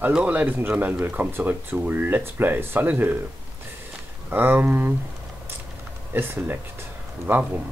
Hallo, Ladies and Gentlemen, willkommen zurück zu Let's Play Silent Hill. Ähm, es leckt. Warum?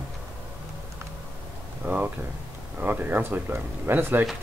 Okay, okay, ganz ruhig bleiben. Wenn es leckt,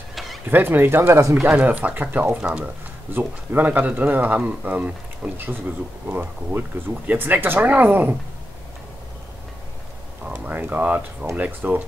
gefällt es mir nicht, dann wäre das nämlich eine verkackte Aufnahme. So, wir waren da gerade drin, haben ähm, uns Schlüssel gesucht, oh, geholt, gesucht. Jetzt leckt er schon wieder. Oh mein Gott, warum leckst du?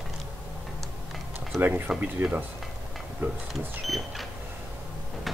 Zu lecken, ich verbiete dir das. Blödes Mistspiel.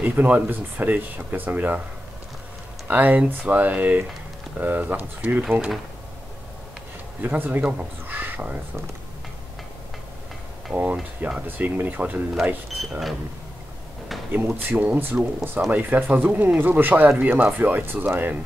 Ich bin heute ein bisschen fertig. Ich habe gestern wieder ein, zwei äh, Sachen zu viel getrunken. Wieso kannst du denn nicht noch so scheiße? Und ja, deswegen bin ich heute leicht ähm, emotionslos. Aber ich werde versuchen, so bescheuert wie immer für euch zu sein.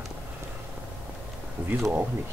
wieso auch nicht?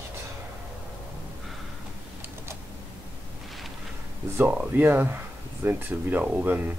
So, wir sind wieder oben.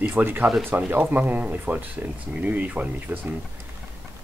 Ich wollte die Karte zwar nicht aufmachen, ich wollte ins Menü, ich wollte mich wissen,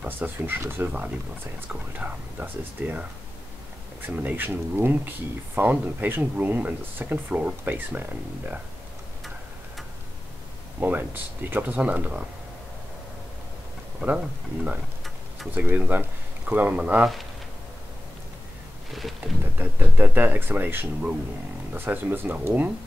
was das für ein Schlüssel war, den wir uns da jetzt geholt haben. Das ist der Examination Room Key, found in patient room in the second floor basement. Moment, ich glaube, das war ein anderer. Oder? Nein. Das muss ja gewesen sein. Ich gucke einfach mal nach. Examination Room. Das heißt, wir müssen nach oben.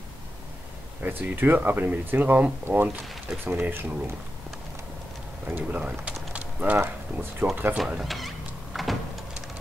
Rechts durch die Tür, ab in den Medizinraum und Examination Room. Dann gehen wir da rein. Ah, du musst die Tür auch treffen, Alter.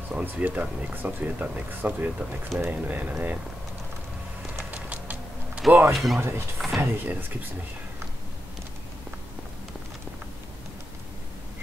Sonst wird das nichts, sonst wird das nichts, sonst wird das nichts. Nee, nee, nee, nee. Boah, ich bin heute echt fertig, ey, das gibt's nicht.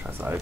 Scheiß Alk.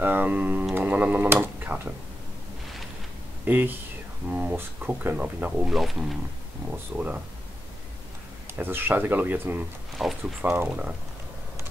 Ähm, Karte. Ich muss gucken, ob ich nach oben laufen muss oder es ist scheißegal, ob ich jetzt im Aufzug fahre oder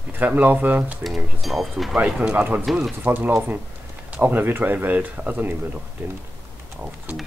die Treppen laufe. Deswegen nehme ich jetzt einen Aufzug, weil ich bin gerade heute sowieso zu fahren zum Laufen. Auch in der virtuellen Welt. Also nehmen wir doch den Aufzug.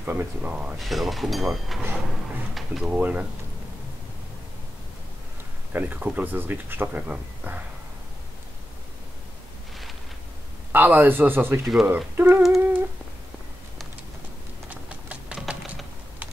Ich war mit. Oh, ich hätte auch noch gucken sollen. Ich bin so hohl, ne? Gar nicht geguckt, ob es das richtige Stockwerk war. Aber ist das das Richtige?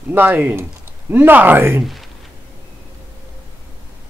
Nein! Nein!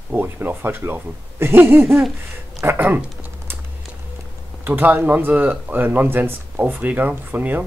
Oh, ich bin auch falsch gelaufen. Total Nonse, äh, Nonsens-Aufreger von mir.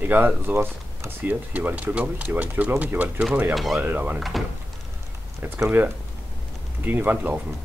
Egal, sowas passiert. Hier war die Tür, glaube ich. Hier war die Tür, glaube ich. Hier war die Tür, glaube ich. Jawohl, da war eine Tür. Jetzt können wir gegen die Wand laufen.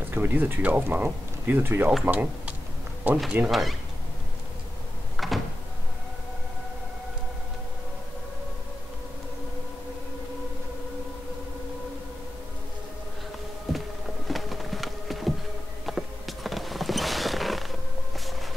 Jetzt können wir diese Tür hier aufmachen. Diese Tür hier aufmachen. Und gehen rein.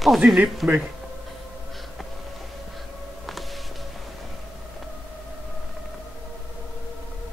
Oh, sie liebt mich.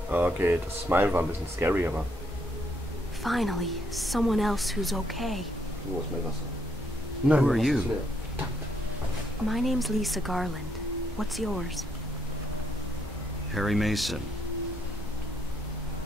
Ah, okay, das Smile war ein bisschen scary, aber... Finally, someone else who's okay. Wo ist mein Wasser? Nein, Who are you? My name's Lisa Garland. What's yours? Harry Mason.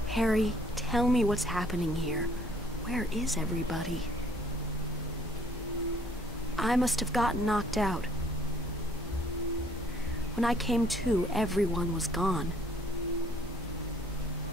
Harry, tell me what's happening here. Where is everybody? I must have gotten knocked out. When I came to, everyone was gone.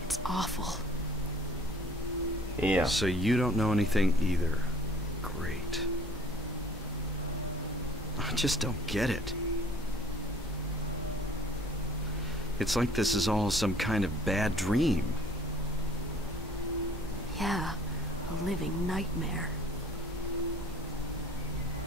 It's awful. Yeah. So you don't know anything either. Great. I just don't get it. It's like this is all some kind of bad dream. Yeah, a living nightmare.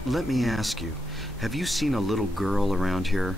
Let me ask you, have you seen a little girl around here?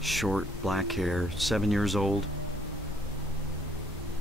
Short, black hair, seven years old?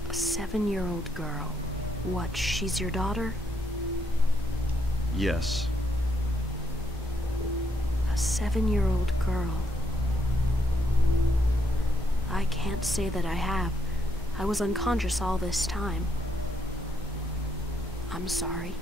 A seven-year-old girl. What, she's your daughter? Yes. A seven-year-old girl. I can't say that I have. I was unconscious all this time. I'm sorry.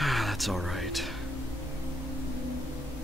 Ah, that's all right.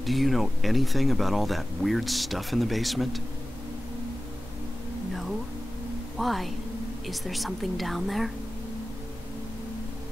Do you know anything about all that weird stuff in the basement? No. Why? Is there something down there?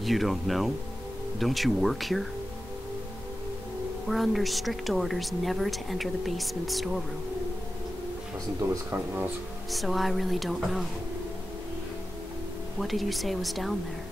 You don't know? Don't you work here? We're under strict orders never to enter the basement storeroom. ist ein dummes Krankenhaus. So I really don't know. What did you say was down there?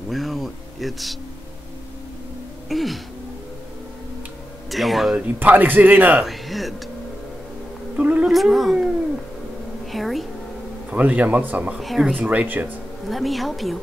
Well, it's... Jawohl, die Paniksirene! What's wrong? Harry, Verwandle dich in ein Monster, mach Harry. übelst einen Rage jetzt. let me help you.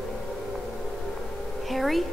Harry?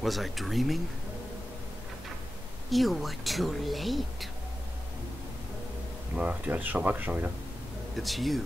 Was I dreaming? You were too late. Na, die alte Schabacke schon wieder. It's you.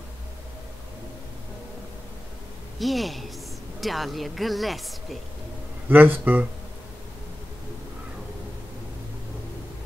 Yes, Dahlia Gillespie. Lesbe.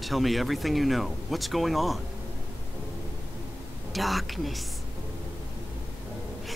Tell me everything you know. What's going on? Darkness.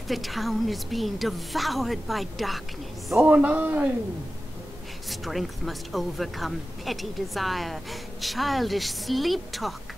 The town is being devoured by darkness. Oh nein! Strength must overcome petty desire, childish sleep talk.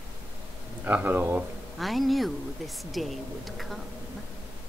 Ah, hör doch auf. I knew this day would come.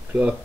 Klar.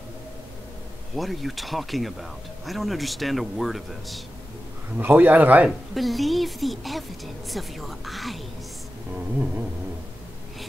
What are you talking about? I don't understand a word of this. Dann hau ihr eine rein. Believe the evidence of your eyes.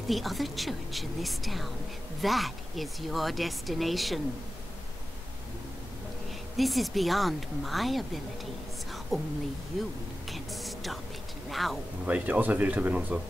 The other church in this town, that is your destination. This is beyond my abilities. Only you can stop it now. Weil ich die Auserwählte bin und so.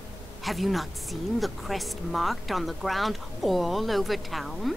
Have you not seen the crest marked on the ground all over town?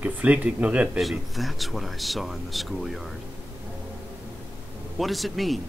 Gepflegt ignoriert, So Baby. that's what I saw in the schoolyard. What does it mean?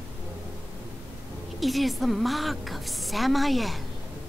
It is the mark of Samael.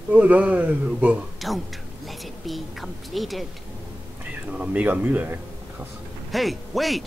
Oh nein, boah. Don't let it be completed. Ich bin immer noch mega müde, ey. Krass. Hey, wait!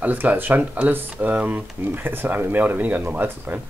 Alles klar, es scheint alles ähm, mehr oder weniger normal zu sein.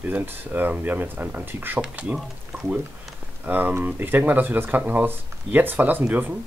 Wir sind, ähm, wir haben jetzt einen Antik Shop Key. Cool. Ähm, ich denke mal, dass wir das Krankenhaus jetzt verlassen dürfen.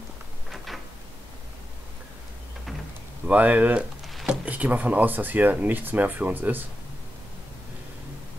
Weil ich gehe mal davon aus, dass hier nichts mehr für uns ist.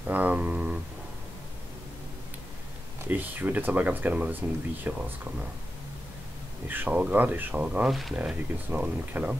Ähm, ich würde jetzt aber ganz gerne mal wissen, wie ich hier rauskomme. Ich schaue gerade, ich schaue gerade. Naja, hier geht es nach unten im Keller.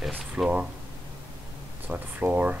Erster Floor. Zweiter Floor.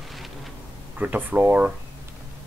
Dritter Floor.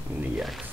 Nix.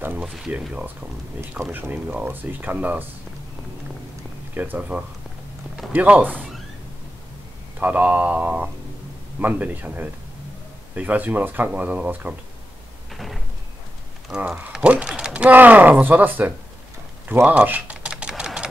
Dann muss ich hier irgendwie rauskommen. Ich komme hier schon irgendwie raus. Ich kann das. Ich gehe jetzt einfach hier raus. Tada. Mann, bin ich ein Held. Ich weiß, wie man aus Krankenhäusern rauskommt. Ah, Hund. Ah, was war das denn? Du Arsch.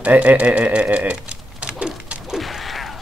Ey, ey, ey, ey, ey, ey, ey.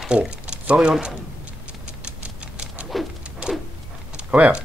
Oh, sorry, Hund. Komm her.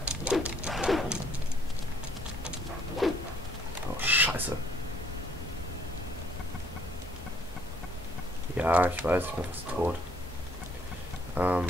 Oh, scheiße. Ja, ich weiß, ich bin fast tot. Ähm,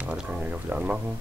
gerade kann ich gleich auch wieder anmachen.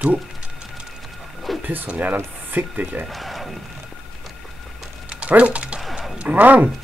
Du Pisson, ja, dann fick dich, ey. Hallo! Mann!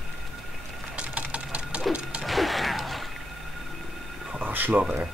Arschloch, ey.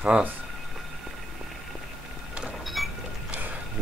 Krass.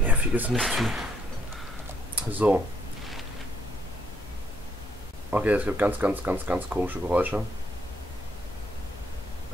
Nerviges Mistvieh. So. Okay, es gibt ganz, ganz, ganz, ganz komische Geräusche.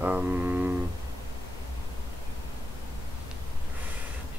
Ähm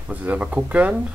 ich muss jetzt selber gucken.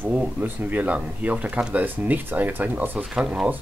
Wo müssen wir lang? Hier auf der Karte, da ist nichts eingezeichnet, außer das Krankenhaus.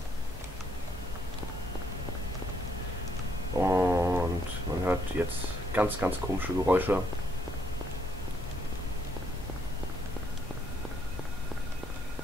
Und man hört jetzt ganz, ganz komische Geräusche.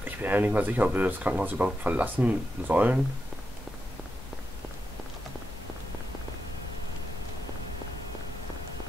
Ich bin ja nicht mal sicher, ob wir das Krankenhaus überhaupt verlassen sollen.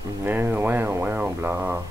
Ne, wow, wow, bla.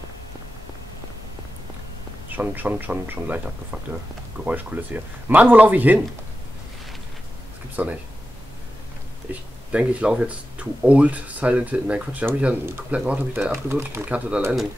Schon, schon, schon, schon leicht abgefuckte Geräuschkulisse hier. Mann, wo laufe ich hin? Das gibt's doch nicht. Ich denke, ich laufe jetzt to old Silent Hill. Nein, Quatsch, da habe ich ja einen kompletten Ort habe ich da abgesucht. Ich kann die Karte da alleine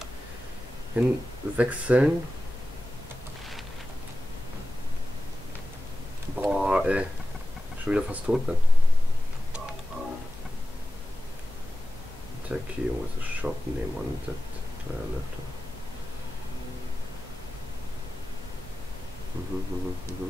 hinwechseln. Boah, ey. Schon wieder fast tot bin. Attack here with a shop name on that uh, left. Mhm, mhm, mhm.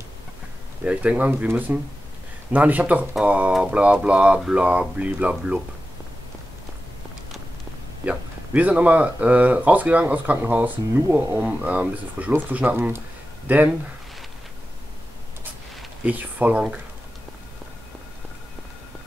Ja, ich denke mal, wir müssen Nein, ich hab doch... Oh, bla bla bla blibla blub. Ja, wir sind nochmal äh, rausgegangen aus dem Krankenhaus, nur um äh, ein bisschen frische Luft zu schnappen. Denn ich Vollhonk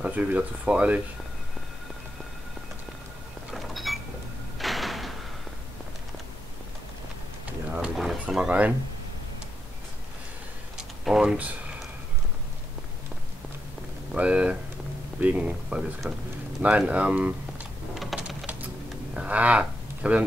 natürlich wieder zu voreilig. Ja, wir gehen jetzt nochmal rein. Und weil wegen, weil wir es können. Nein, ähm. Ah, ich habe ja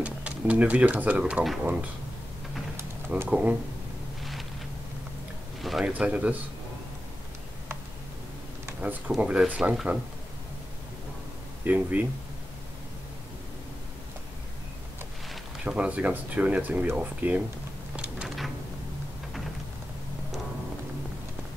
eine Videokassette bekommen und mal gucken, was eingezeichnet ist. Jetzt gucken, ob wir da jetzt lang kann. Irgendwie. Ich hoffe mal, dass die ganzen Türen jetzt irgendwie aufgehen.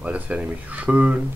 Weil das wäre nämlich schön.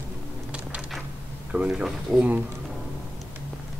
Können wir nämlich auch nach oben.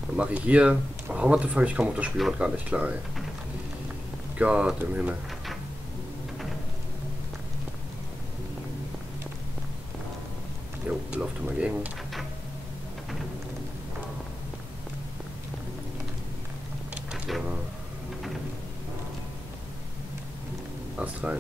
Dann mache ich hier. Oh, what the fuck, ich komme auf das Spiel heute gar nicht klar, ey. Gott im Himmel. Ast rein.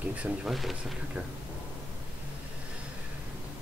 Ging es ja nicht weiter, ist ja kacke.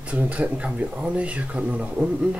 Zu den Treppen kamen wir auch nicht, wir konnten nur nach unten.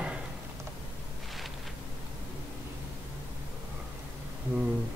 Hm.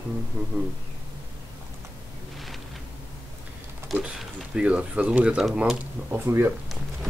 Gut, wie gesagt, wir versuchen es jetzt einfach mal. Hoffen wir,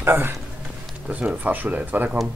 dass wir mit dem Fahrstuhl da jetzt weiterkommen.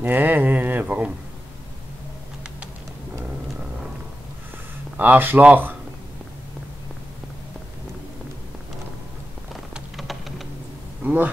Nee, nee, nee, warum? Arschloch! Mann!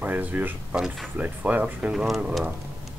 Weil das Videoband vielleicht vorher abspielen sollen oder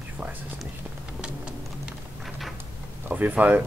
ich weiß es nicht. Auf jeden Fall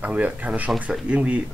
haben wir keine Chance, da irgendwie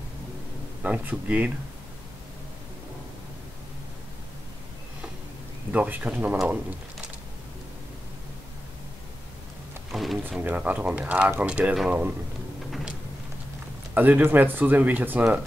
lang zu gehen. Doch, ich könnte nochmal nach unten. Zum Generatorraum. Ja, komm, ich gehe jetzt nochmal nach unten. Also dürft mir jetzt zusehen, wie ich jetzt eine...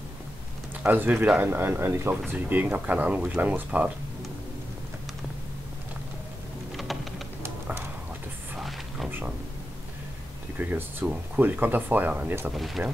Also es wird wieder ein, ein, ein ich laufe jetzt durch die Gegend, habe keine Ahnung, wo ich lang muss, Part. Ach, what the fuck, komm schon. Die Küche ist zu. Cool, ich konnte da vorher rein, jetzt aber nicht mehr.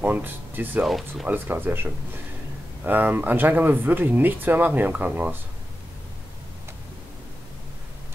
Und dies ist ja auch zu. Alles klar, sehr schön. Ähm, anscheinend können wir wirklich nichts mehr machen hier im Krankenhaus.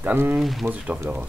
Dann muss ich doch wieder raus.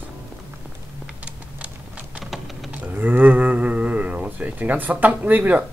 Äh, da muss ich echt den ganz verdammten Weg wieder.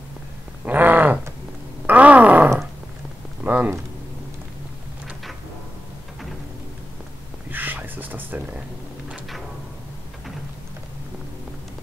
Ah, ah, Mann. Wie scheiße ist das denn, ey?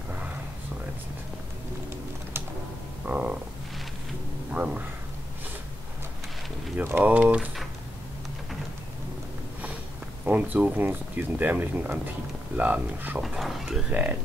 Ah, So, jetzt. Oh. Mann. Hier raus. Und suchen diesen dämlichen Antikladen-Shop-Gerät.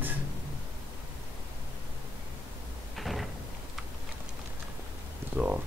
So.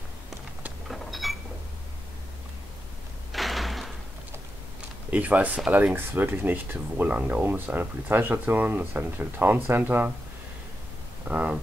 Ich weiß allerdings wirklich nicht, wo lang. Da oben ist eine Polizeistation, das Central Town Center. Ähm,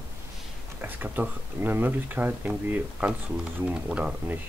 es gab doch eine Möglichkeit, irgendwie ranzuzoomen oder nicht.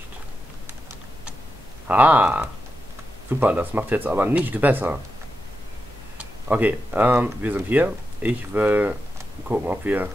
Ah! Super, das macht jetzt aber nicht besser. Okay, ähm, wir sind hier. Ich will gucken, ob wir... Äh,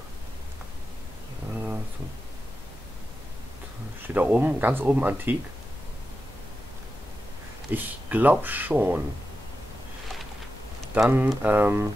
steht da oben, ganz oben antik. Ich glaube schon. Dann ähm,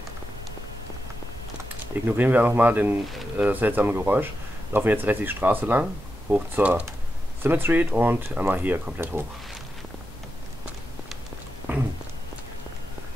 ignorieren wir einfach mal den äh, seltsamen Geräusch. Laufen jetzt rechts die Straße lang, hoch zur Simmet Street und einmal hier komplett hoch.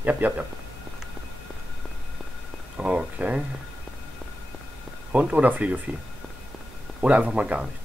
ja, ja, ja. Okay. Hund oder Fliegevieh? Oder einfach mal gar nichts.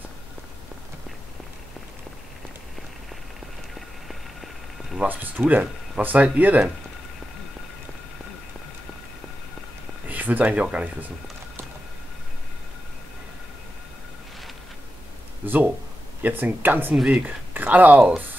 Was bist du denn? Was seid ihr denn? Ich will es eigentlich auch gar nicht wissen. So, jetzt den ganzen Weg geradeaus.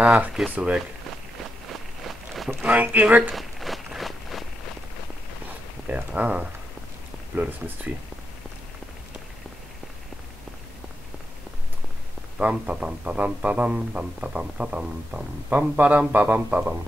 Ach, gehst du weg. Nein, geh weg. Ja, ah. Blödes Mistvieh. Bam, ba, bam, ba, bam, ba, bam, bam, ba, bam, ba, bam, bam, bam, ba, bam, ba, bam.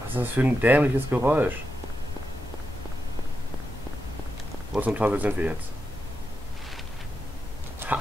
Was ist das für ein dämliches Geräusch? Wo zum Teufel sind wir jetzt? Ha!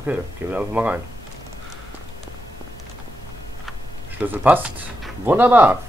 Okay, gehen wir einfach mal rein. Schlüssel passt. Wunderbar.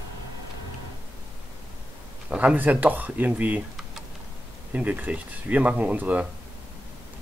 Dann haben wir es ja doch irgendwie hingekriegt. Wir machen unsere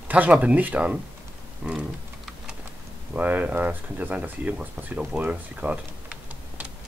Taschenlampe nicht an. Hm. Weil äh, es könnte ja sein, dass hier irgendwas passiert, obwohl sie gerade...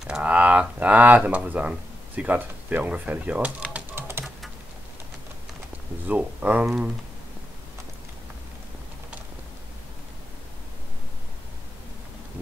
Ja, ja, dann machen wir sie an. Sieht gerade sehr ungefährlich hier aus. So, ähm...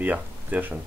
Ja, sehr schön.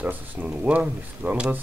Das ist nur eine Uhr, nichts Besonderes.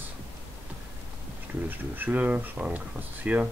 Stühle, Stühle, Stühle, Schrank, was ist hier?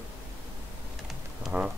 Aha.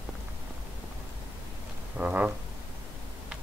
Aha.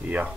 Ja.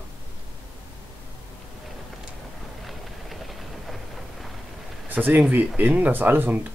Ist das irgendwie in, das alles und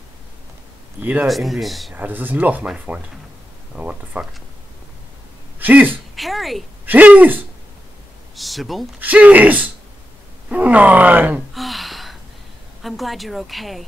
jeder What's irgendwie... this? Ja, das ist ein Loch, mein Freund. Oh, what the fuck. Schieß! Harry! Schieß! Sybil? Schieß! Nein! I'm glad you're okay.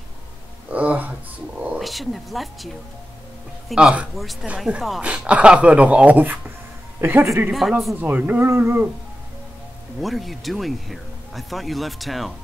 Ach, jetzt mal. I shouldn't have left you. Things Ach. are worse than I thought. Ach, hör doch auf. Ich hätte dir die verlassen sollen. Nö, nö, nö. What are you doing here? I thought you left town.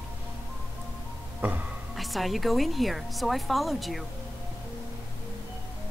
I saw you go in here, so I followed you.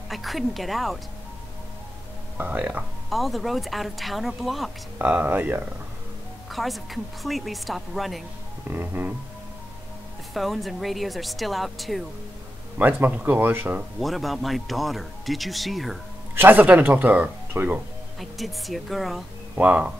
I couldn't get out. Ah, ja. All the roads out of town are blocked. Ah, ja. Cars have completely stopped running. Mhm. The phones and radios are still out too. Meins macht noch Geräusche. What about my daughter? Did you see her? Scheiß auf deine Tochter. Entschuldigung. I did see a girl. Wow.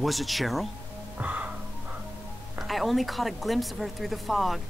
Was it Cheryl? I only caught a glimpse of her through the fog.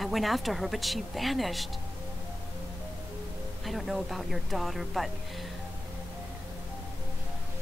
I went after her, but she vanished. I don't know about your daughter, but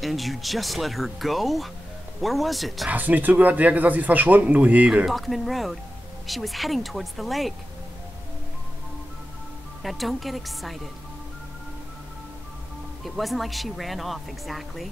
And you just let her go? Where was it? Hast du nicht zugehört? Der hat gesagt, sie ist verschwunden, du on Hegel. Bachman Road, she was heading towards the lake. Now don't get excited. It wasn't like she ran off exactly.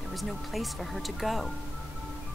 There was no place for her to go.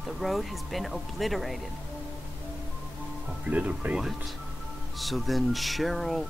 The road has been obliterated. Obliterated. What? So then Cheryl...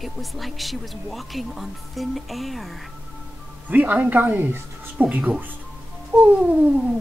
It was like she was walking on thin air. Wie ein Geist. Spooky Ghost. Ooh.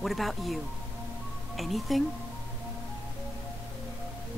What about you? Anything?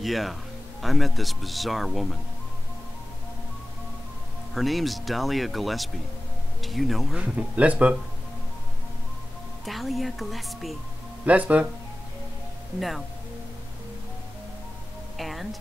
Yeah, I met this bizarre woman. Her name's Dahlia Gillespie. Do you know her? Lesbe. Dahlia Gillespie. Lesbe. No. And?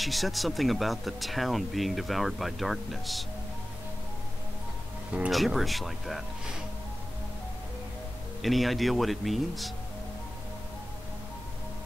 She said something about the town being devoured by darkness. Mm, ja, Gibberish like that. Any idea what it means?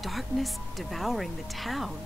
Darkness devouring the town.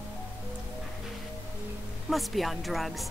Must be on drugs.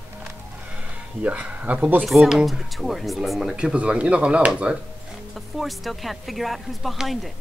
Ja, apropos They sell Drogen. it to the Dann ich mir so tourists. lange meine Kippe, solange ihr noch am Labern seid. The Force still can't figure out who's behind it.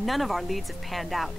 None of our leads have panned out,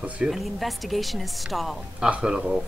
Passiert. and the investigation is stalled. Ach, hör doch auf.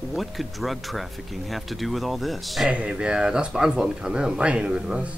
What could drug trafficking have to do with all this? Ey, wer das beantworten kann, ne? Meine Güte, was?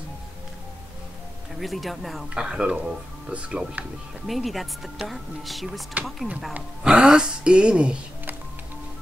I really don't know. Ach, hör doch auf. Das glaube ich nicht. But maybe that's the darkness she was talking about. Was? Eh nicht.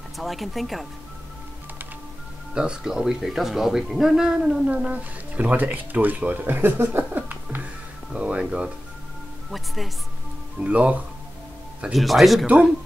That's all I can think of. Das glaube ich nicht, das glaube ich nicht. Nein, nein, nein, nein, nein. Ich bin heute echt durch, Leute. oh mein Gott. What's this? Ein Loch. Seid ihr beide discovered. dumm?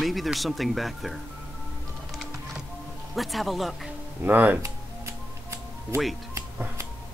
Maybe there's something back there. Let's have a look. Nein. Wait,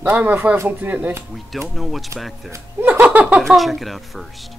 Nein, mein Feuer funktioniert nicht. we don't know what's back there. Better check it out first.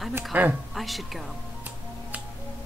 I'm a cop. I should go.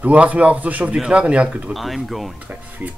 Du hast mir auch so schon die Knarre in die Hand gedrückt. I'm going. Drecksvieh.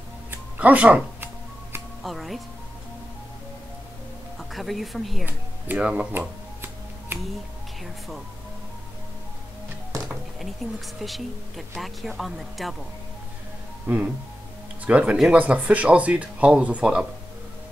Komm schon. All right. I'll cover you from here. Ja, mach mal. Be careful. If anything looks fishy, get back here on the double. Mhm. Es gehört, wenn irgendwas nach Fisch aussieht, hau sofort ab.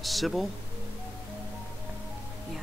Sybil, Yeah?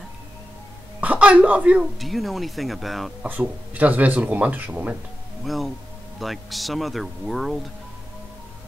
I love you. do you know anything about, Ach so, ich dachte, es wäre so ein romantischer Moment. well, like some other world?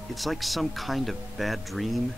It's like some kind of bad dream.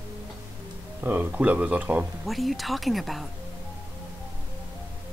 Ja, cooler böser Traum. What are you talking about?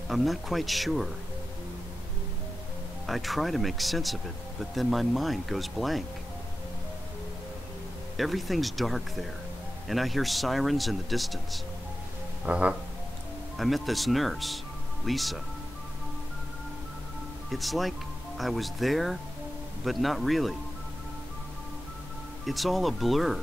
I'm not quite sure. I try to make sense of it, but then my mind goes blank. Everything's dark there, and I hear sirens in the distance. Uh-huh. I met this nurse, Lisa. It's like I was there, but not really. It's all a blur,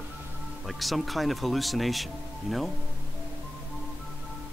like some kind of hallucination, you know?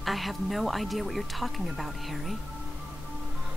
I have no idea what you're talking about, Harry.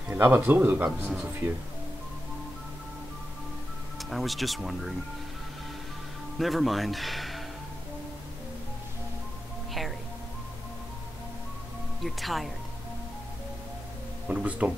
Ihr labert sowieso gerade ein bisschen zu viel. I was just wondering. Never mind. Harry. You're tired. Und du bist dumm.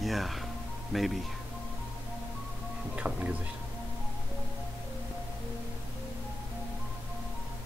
Yeah, maybe. Ein Kantengesicht.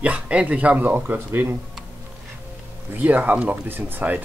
Ja, endlich haben sie auch gehört zu reden. Wir haben noch ein bisschen Zeit.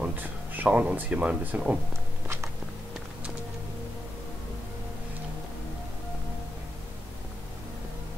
Und schauen uns hier mal ein bisschen um.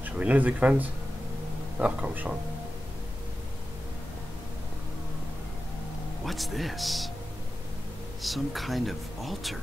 Schon wieder eine Sequenz? Ach komm schon. What's this? Some kind of altar.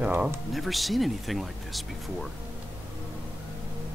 Ja, Never seen anything like this before.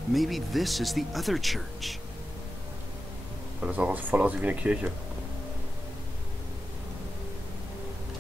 Maybe this is the other church. weil das auch aus- voll aussieht wie eine Kirche.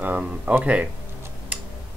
Ähm, okay.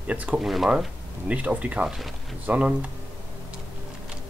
Jetzt gucken wir mal. Nicht auf die Karte, sondern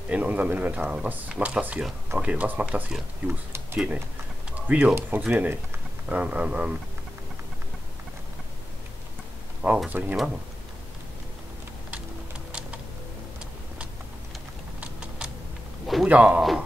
in unserem Inventar. Was macht das hier? Okay, was macht das hier? Use. Geht nicht. Video. Funktioniert nicht. Ähm, ähm, ähm. Wow, was soll ich hier machen? Oh ja.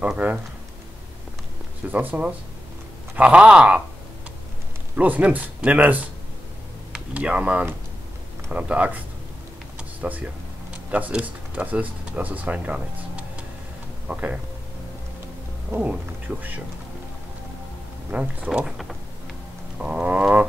Okay. Ist hier sonst noch was? Haha! Los, nimm's! Nimm es! Ja, Mann. Verdammte Axt. Was ist das hier? Das ist, das ist, das ist rein gar nichts. Okay. Oh, ein Türchen. Na, gehst du auf? Oh.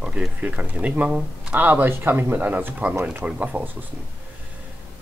Okay, viel kann ich hier nicht machen. Aber ich kann mich mit einer super neuen, tollen Waffe ausrüsten.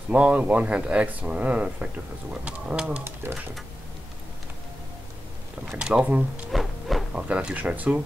Small, One-Hand Axe, äh, Effective as well. Ah, sehr schön. Dann kann ich laufen. Auch relativ schnell zu.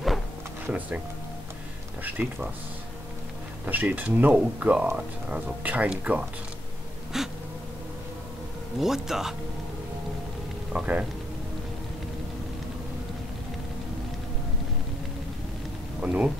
Schönes Ding. Da steht was. Da steht No God. Also kein Gott. What the? Okay. Und nun?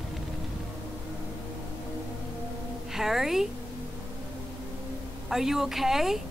Harry? Are you okay?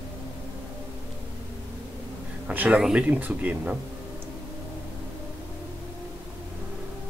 Anstelle aber mit ihm zu gehen, ne?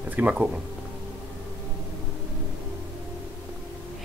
Jetzt geh mal gucken.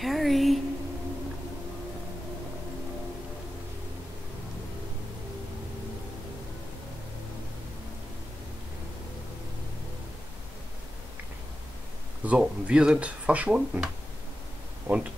Harry? So, wir sind verschwunden. Und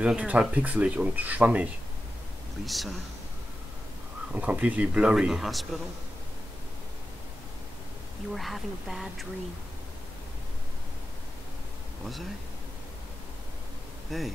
wir sind total pixelig und schwammig Lisa? und completely I'm blurry. In the hospital? You were having a bad dream. Was I? Hey,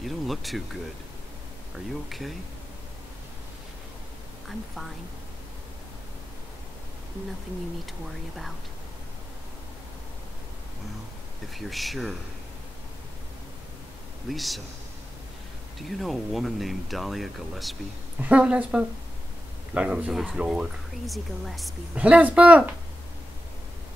you don't look too good. Are you okay? I'm fine. Nothing you need to worry about. Well, if you're sure. Lisa, do you know a woman named Dahlia Gillespie? Lesbe. Langsam ist der Witz wiederholt. Crazy Gillespie. Lesbe!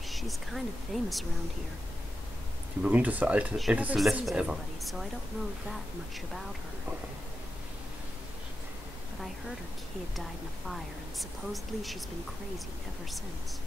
She's kind of famous around here. Die berühmteste alte, She älteste never sees Lesbe ever. anybody, so I don't know that much about her. But I heard her kid died in a fire, and supposedly she's been crazy ever since.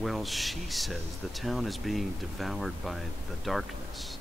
Well, she says the town is being devoured by the darkness.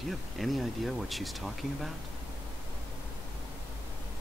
Do you have any idea what she's talking about?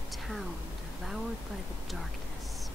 The town devoured by the darkness.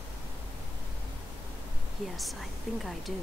Yes, I think I do.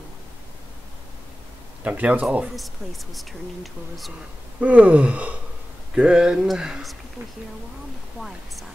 Dann klär uns auf. this place was turned into a resort, Good. most people here were on the quiet side.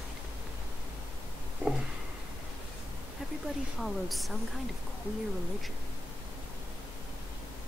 Everybody followed some kind of queer religion.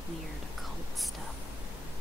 Weird occult stuff.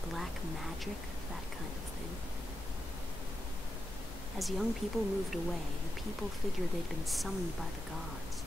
Black magic, that kind of thing. As young people moved away, the people figured they'd been summoned by the gods.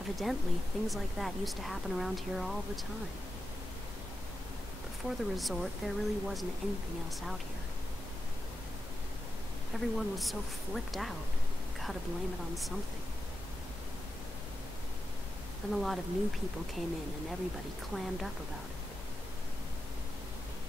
Evidently, things like that used to happen around here all the time. Before the resort, there really wasn't anything else out here. Everyone was so flipped out, gotta blame it on something. Then a lot of new people came in and everybody clammed up about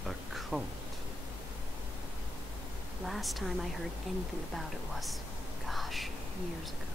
it. A cult. Last time I heard anything about it was, gosh, years ago.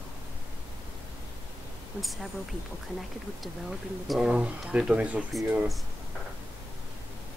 When several people connected with developing the town Oh, died red doch in nicht so viel. accidents.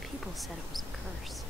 People said it was a curse.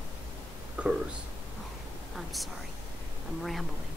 Curse. Oh, I'm sorry. I'm rambling.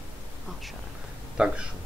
I'll shut up. Dankeschön.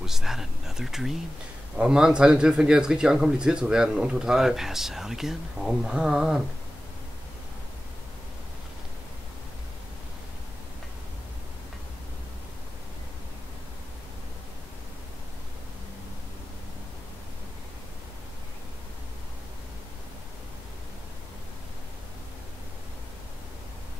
Was that another dream? Oh Mann, Silent Hill fängt ja jetzt richtig an kompliziert zu werden und total. pass out again? Oh Mann.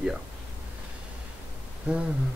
Ja. Mhm,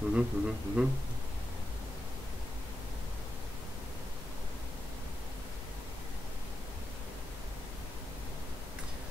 mhm, mhm.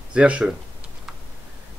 Sehr schön.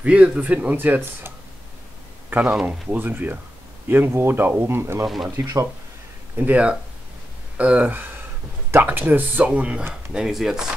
Wir befinden uns jetzt, keine Ahnung, wo sind wir? Irgendwo da oben immer noch im Antikshop. In der äh, Darkness Zone, nenne ich sie jetzt.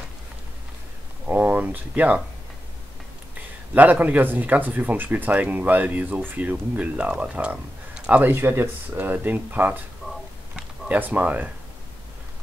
Und ja. Leider konnte ich jetzt nicht ganz so viel vom Spiel zeigen, weil die so viel rumgelabert haben. Aber ich werde jetzt äh, den Part erstmal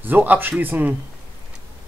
so abschließen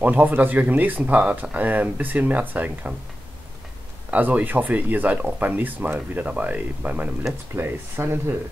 und hoffe, dass ich euch im nächsten Part äh, ein bisschen mehr zeigen kann. Also ich hoffe, ihr seid auch beim nächsten Mal wieder dabei bei meinem Let's Play Silent Hill.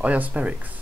Euer Sparix.